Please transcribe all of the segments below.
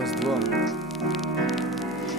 Раз, два.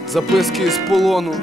Записки із полону.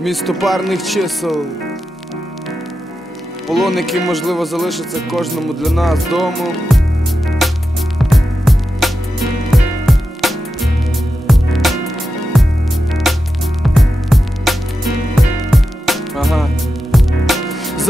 Місто парних чисел. Полон, який можливо залишиться кожному для нас дому.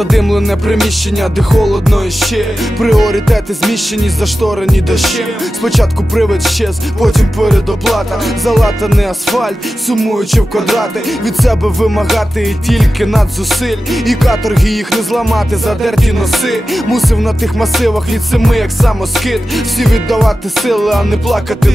Задимлене приміщення, де холодно і ще. Пріоритети зміщені, зашторені дощем. Спочатку привид щез, потім передоплата. Залатаний асфальт, сумуючи в квадрати. Від себе вимагати і тільки надзусиль. І каторги їх не зламати, задерті носи. Мусив на тих масивах від семи, як самоскид. Всі віддавати сили, а не плакати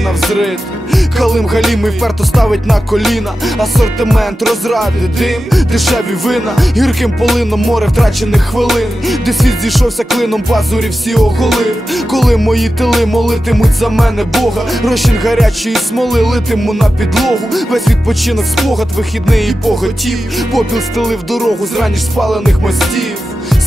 Калим галімий вперто ставить на коліна. Асортимент розради, дим, дешеві вина. Гірким полином море втрачених хвилин. Де світ зійшовся клином, пазурі всі оголив. Коли мої тили молитимуть за мене Бога Розчин гарячої смоли литиму на підлогу. Весь відпочинок спогад вихідний і поготів. Попіл стелив дорогу з раніш спалених мостів.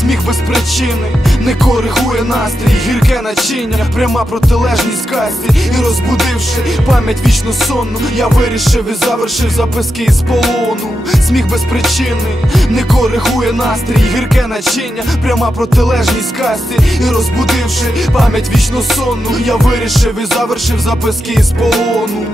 Сміх без причини не коригує настрій, гірке начиння, пряма протилежність касті І розбудивши пам'ять вічно сонну, я вирішив і завершив записки із полону. Сміх без причини не коригує настрій, гірке начиння, пряма протилежність касті І розбудивши пам'ять вічно сонну, я вирішив і завершив записки із полону.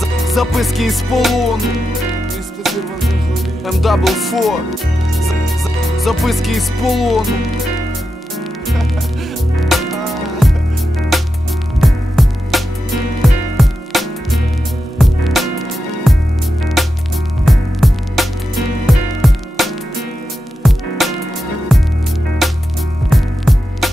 За- Записки із полону. M-double-four Записки із полону.